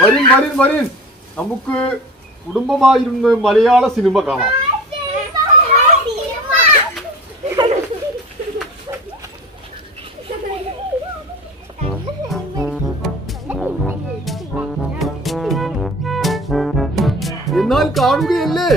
വരും വരും വരും നമുക്ക് കുടുംബമായിരുന്ന് മലയാള സിനിമ കാണാം. എന്നാൽ കാണുകയല്ലേ?